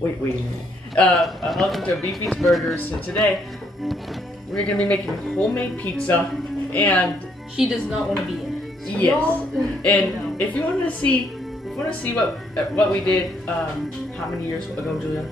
Wait, wait a minute. Uh, uh, welcome to Beef Eats Burgers. So today, we're gonna be making homemade pizza. And She does not want to be in it. Yes, and if you want to see, if you want to see what uh, what we did, um, how many years ago, Julia?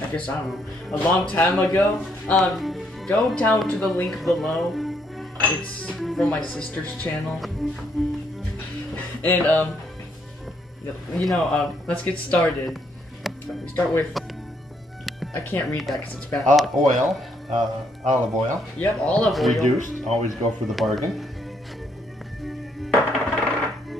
I guess I don't know. A long time ago. Um, go down to the link below. It's from my sister's channel. And um, you know, um, let's get started. We start with. I can't read that because it's bad. Uh, oil, uh, olive oil, yep, olive oil. reduced. Always go for the bargain.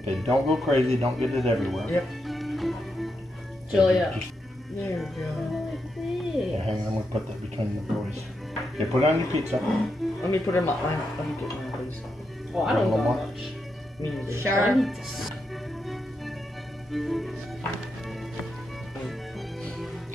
Okay, don't go crazy. Don't get it everywhere. Yep. Julia. Just, There we go. yeah, hang on, I'm gonna put that between the boys. Okay, put it on your pizza. Let me put it in my. Let me get mine, please. Oh, I don't One got more. much. Me neither. Sharon.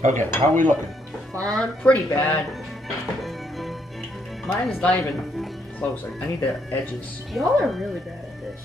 Okay, how are we looking? Fine. Pretty bad. Mine is not even close. I need the edges. Y'all are really bad at this.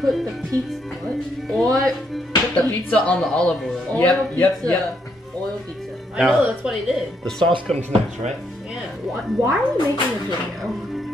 Put the pizza. What? What? Put the pizza on the olive oil. Oil yep, pizza. yep, yep. Oil pizza. I Now- know that's what he did. The sauce comes next, right? Yeah. Why, why are we making this video?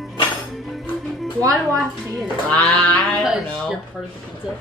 Why do I have to be in it? I don't know. you're part of the pizza.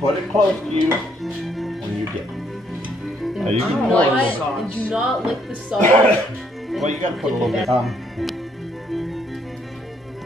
Put it close to you when you get. Now you can don't pour like a Why? little. sauce. And do not lick the sauce. Well, you gotta put a little bit. Um.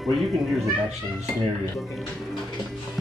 Well, you can use it actually to smear your.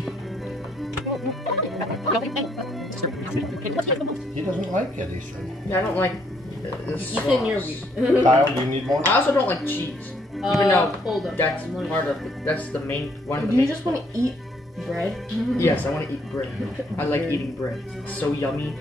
He doesn't like it. He said. Yeah, I don't like this Ethan, you're sauce. weird. Kyle, do you need more? I also don't like cheese. Even Uh, though hold up. that's Let me- part of it. That's the main one of Do the you main- just want to eat bread? Yes, I want to eat bread. I like eating bread. It's so yummy.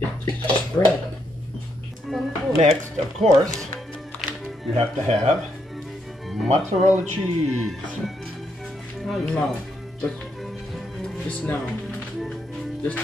It's it's bread. Next, of course, you have to have mozzarella cheese. No. Just, just no. Just,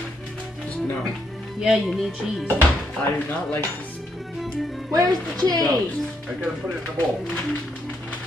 just no. Yeah, you need cheese. I do not like this. Where's the cheese? I gotta put it in the bowl.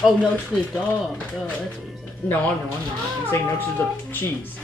Oh, no, to the dog. Oh, that's what you said. No, I'm not. I'm not. I'm saying no to the cheese.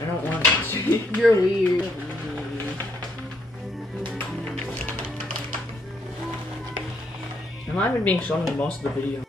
I don't want cheese. You're weird. I'm I even being shown in most of the video.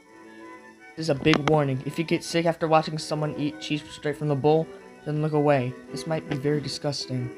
This is a big warning. If you get sick after watching someone eat cheese straight from the bowl, then look away. This might be very disgusting.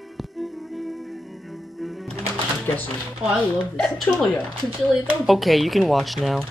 I'm guessing. Oh, I love this. Julia. Julia, don't. Okay, you can watch now.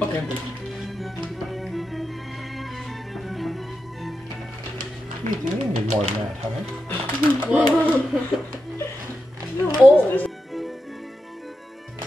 Okay. You do need more than that, honey. Oh,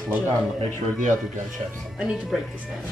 Slow down. Make sure the other guys have some. I need to break this down.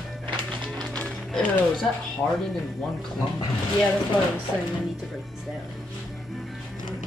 Ew, is that hardened in one clump? Yeah, that's what I was saying. I need to break this down.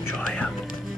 Julia,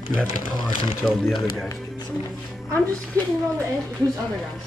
you have to pause until the other guys get some. I'm just getting on the edge. Who's other guys?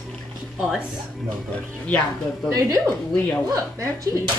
Us. No, those. Yeah, the, the They do. Leo. Look, they have cheese.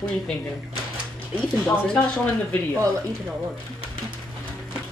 What are you thinking? Ethan Oh, does it's it. not shown in the video. Oh, Ethan don't want it.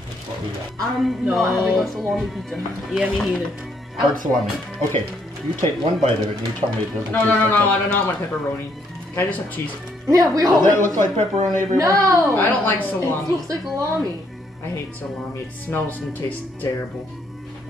That's what we got. I'm No. not having a salami pizza. Yeah, me neither. Hard salami. Okay, you take one bite of it and you tell me it doesn't No, taste no, no, like no, I do not want pepperoni. Can I just have cheese? Yeah, we all. Does that look like pepperoni everywhere? no. I don't like salami. It salami. looks like salami. I hate salami. It smells and tastes terrible.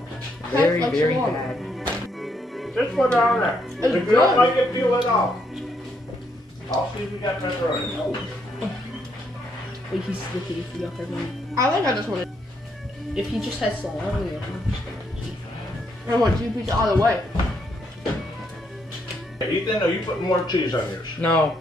Tastes Very, like very salami. bad. Just put it on there. It's if you good. don't like it, peel it off. I'll see if we got pepperoni. Wait, he's sticky if you got pepperoni. I think I just want it. If he just has salami, I want two pieces pizza the way. Ethan, are you putting more cheese on yours? No,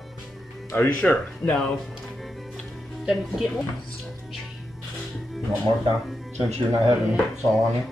Are you sure? no. Then get one. You want more, Kyle? Since you're not having salami?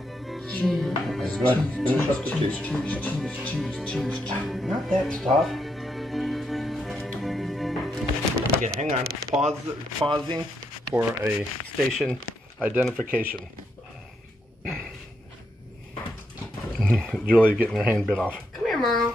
Cheese. Okay, go ahead. Finish up the cheese. Cheese, cheese, cheese, cheese, cheese. Not that stuff. Okay, hang on. Pause. Pausing for a station identification. Julie getting her hand bit off. Come here, Merle.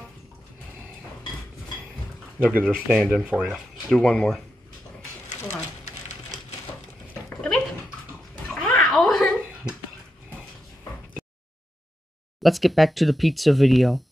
Look at her stand in for you. Let's Do one more. Okay. Come here. Ow! Let's get back to the pizza video.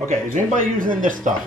Okay, is anybody using this stuff?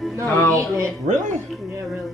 No, No. eating it. Really? Yeah, really.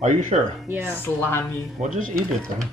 Are you sure? Yeah. Slimy. Well, just eat it then.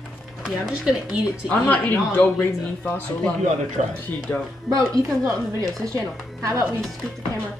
Yeah, I'm just gonna eat it to I'm eat not eating not do on re pizza. mi fa I think you ought to mi. try it. He don't. Bro, Ethan's not in the video. It's his channel. How about we scoot the camera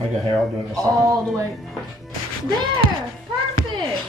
Okay, here, I'll do it in all the way? There! Perfect!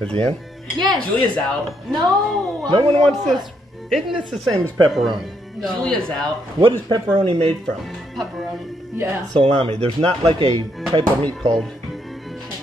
Is he in? Yes! Julia's out. No! No I'm one wants this. Isn't this the same as pepperoni? No. Julia's out. What is pepperoni made from? Pepperoni. Yeah. Salami. There's not like a type of meat called.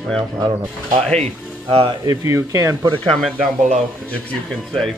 Well, I don't know. Uh, hey, uh, if you can, put a comment down below if you can say,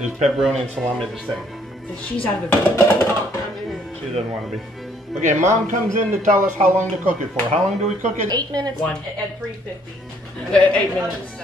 is pepperoni and salami the same? She's out of the video. I'm in it. She doesn't want to be. Okay, mom comes in to tell us how long to cook it for. How long do we cook it? Eight minutes One. at, at 350. Uh, eight minutes.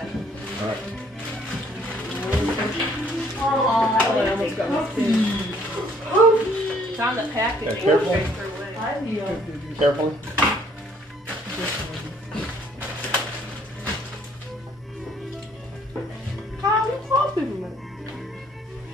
All right. Oh, I almost got my fish. Found the package. Okay, careful. away. Carefully.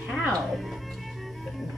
How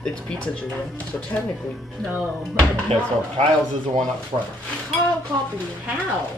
It's pizza, Julia. So technically. No. Okay, so Kyle's is the one up front. How copying me? How?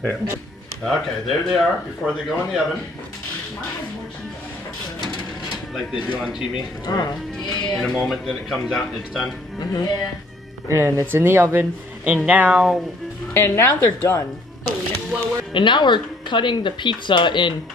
Here. Okay, there they are before they go in the oven. Like they do on TV. Yeah. In a moment, then it comes out and it's done. Yeah. Mm-hmm. And it's in the oven. And now, and now they're done. And now we're cutting the pizza in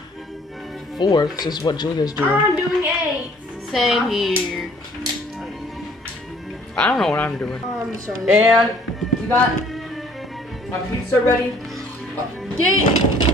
fourths. Is what Julia's doing. I'm doing eight. Same here. I don't know what I'm doing. Oh, I'm sorry. And we got our pizza ready. Yay!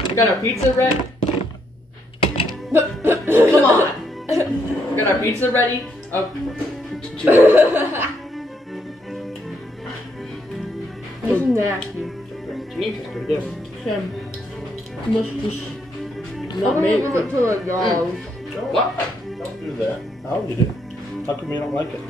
We got our pizza ready. Come on. We got our pizza ready. Oh, This is nasty. Janine's pretty good. Sam, you must just not make it to a dog. Mm. What? Don't do that. I'll eat it. How come you don't like it?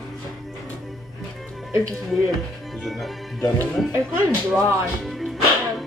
It's just weird. Is it not done in there? It's kind of dry.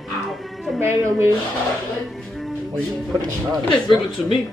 Um, tomato with. Well, you can put it on. They bring it to me.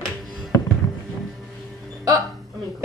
Uh, I mean,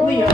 Leo.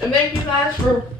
And thank you guys for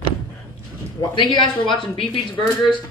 thank you guys for watching Beef Eats Burgers.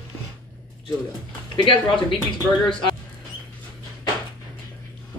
Julia. Thank you guys for watching Beef Eats Burgers.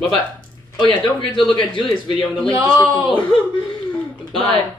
Bye bye. Oh yeah, don't forget to look at Julia's video in the link No. description below. bye. No.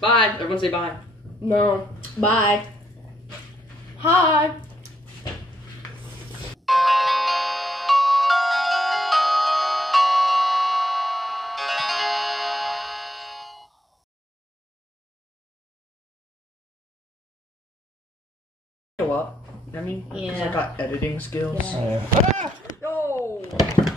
Bye. Everyone say bye. No. Bye. Hi. You know what? I mean, 'cause Yeah. I got editing skills. Yeah. No.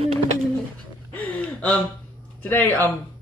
um, today um,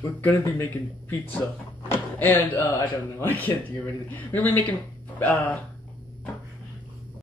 we're gonna be making pizza, and uh, I don't know, I can't do anything. We're gonna be making uh